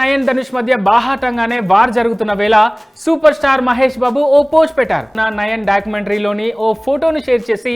నయన్ ధనుష్ మధ్య బాహాటంగానే వార్ జరుగుతున్న వేళ సూపర్ స్టార్ మహేష్ బాబు ఓ పోస్ట్ పెట్టారు. నా నయన్ డాక్యుమెంటరీలోని ఓ ఫోటోను షేర్ చేసి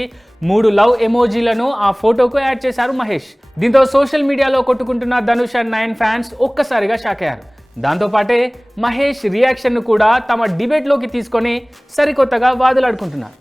మూడు లవ్ ఎమోజీలను ఆ ఫోటోకు యాడ్ చేశారు మహేష్. దీంతో సోషల్ మీడియాలో కొట్టుకుంటున్న ధనుష్ అండ్ నయన్ ఫ్యాన్స్ ఒక్కసారిగా షాక్ అయ్యారు. దాంతోపాటే మహేష్ రియాక్షన్ను కూడా తమ డిబేట్లోకి తీసుకొని సరికొత్తగా వాదులాడుకుంటున్నారు.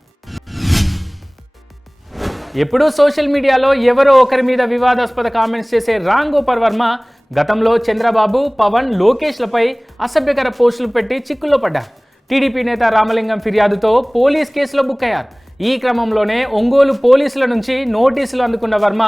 ఎప్పుడూ సోషల్ మీడియాలో ఎవరో ఒకరి మీద వివాదాస్పద కామెంట్స్ చేసే రామ్ గోపాల్ వర్మ గతంలో చంద్రబాబు పవన్ లోకేష్లపై అసభ్యకర పోస్టులు పెట్టి చిక్కుల్లో పడ్డారు. టీడీపీ నేత రామలింగం ఫిర్యాదుతో పోలీస్ కేసులో బుక్ అయ్యారు. ఈ క్రమంలోనే ఒంగోలు పోలీసుల నుంచి నోటీసులు అందుకున్న వర్మ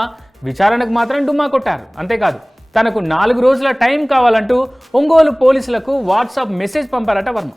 విచారణకు మాత్రం డుమ్మా కొట్టారు. అంతేకాదు తనకు నాలుగు రోజుల టైం కావాలంటూ ఒంగోలు పోలీసులకు వాట్సాప్ మెసేజ్ పంపారట వర్మ.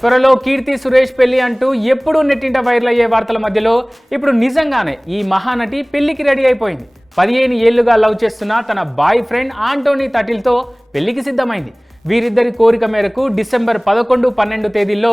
త్వరలో కీర్తి సురేష్ పెళ్ళి అంటూ ఎప్పుడూ నెట్టింట వైరల్ అయ్యే వార్తల మధ్యలో ఇప్పుడు నిజంగానే ఈ మహానటి పెళ్ళికి రెడీ అయిపోయింది. పదిహేను ఏళ్ళుగా లవ్ చేస్తున్న తన బాయ్ ఫ్రెండ్ ఆంటోనీ తటిల్తో పెళ్ళికి సిద్ధమైంది. వీరిద్దరి కోరిక మేరకు డిసెంబర్ పదకొండు పన్నెండు తేదీల్లో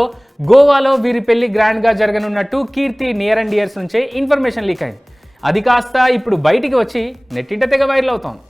గోవాలో వీరి పెళ్ళి గ్రాండ్గా జరగనున్నట్టు కీర్తి నియర్ అండ్ ఇయర్స్ నుంచే ఇన్ఫర్మేషన్ లీక్ అయింది. అది కాస్త ఇప్పుడు బయటికి వచ్చి నెట్టింట తెగ వైరల్ అవుతోంది.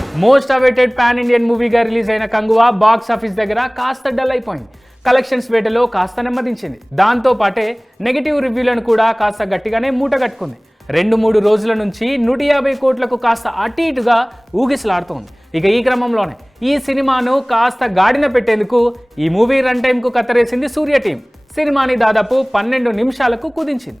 మోస్ట్ అవైటెడ్ పాన్ ఇండియన్ మూవీగా రిలీజ్ అయిన కంగువా బాక్స్ ఆఫీస్ దగ్గర కాస్త డల్ అయిపోయింది. కలెక్షన్స్ వేటలో కాస్త నెమ్మదించింది. దాంతో పాటే నెగిటివ్ రివ్యూలను కూడా కాస్త గట్టిగానే మూట కట్టుకుంది రెండు మూడు రోజుల నుంచి నూట యాభై కోట్లకు కాస్త అటు ఇటుగా ఊగిసలాడుతోంది. ఇక ఈ క్రమంలోనే ఈ సినిమాను కాస్త గాడిన పెట్టేందుకు ఈ మూవీ రన్ టైంకు కత్తరేసింది సూర్య టీం. సినిమాని దాదాపు పన్నెండు నిమిషాలకు కుదించింది.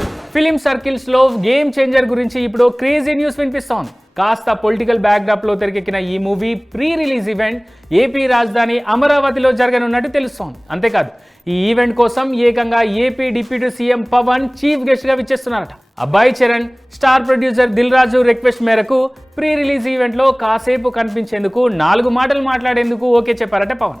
ఫిలిం సర్కిల్స్లో గేమ్ చేంజర్ గురించి ఇప్పుడు క్రేజీ న్యూస్ వినిపిస్తోంది. కాస్త పొలిటికల్ బ్యాక్డ్రాప్లో తెరకెక్కిన ఈ movie pre release event AP రాజధాని అమరావతిలో జరగనున్నట్టు తెలుస్తోంది. అంతేకాదు ఈ ఈవెంట్ కోసం ఏకంగా AP deputy CM Pawan chief గెస్ట్గా విచ్చేస్తున్నారట. అబ్బాయి Charan star producer Dil Raju request మేరకు ప్రీ రిలీజ్ ఈవెంట్లో కాసేపు కనిపించేందుకు నాలుగు మాటలు మాట్లాడేందుకు ఓకే చెప్పారట పవన్.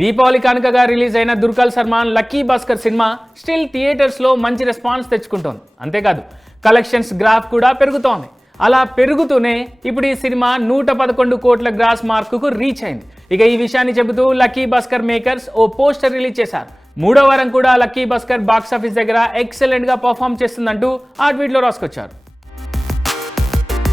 దీపావళి కానుకగా రిలీజ్ అయిన దుర్గల్ సల్మాన్ లక్కీ భాస్కర్ సినిమా స్టిల్ థియేటర్స్లో మంచి రెస్పాన్స్ తెచ్చుకుంటోంది. అంతేకాదు కలెక్షన్స్ గ్రాఫ్ కూడా పెరుగుతోంది. అలా పెరుగుతూనే ఇప్పుడు ఈ సినిమా నూట పదకొండు కోట్ల గ్రాస్ మార్కుకు రీచ్ అయింది. ఇక ఈ విషయాన్ని చెబుతూ లక్కీ భాస్కర్ మేకర్స్ ఓ పోస్టర్ రిలీజ్ చేశారు. మూడో వారం కూడా లక్కీ భాస్కర్ బాక్స్ ఆఫీస్ దగ్గర ఎక్సలెంట్గా పర్ఫామ్ చేస్తుందంటూ ఆ ట్వీట్లో రాసుకొచ్చారు.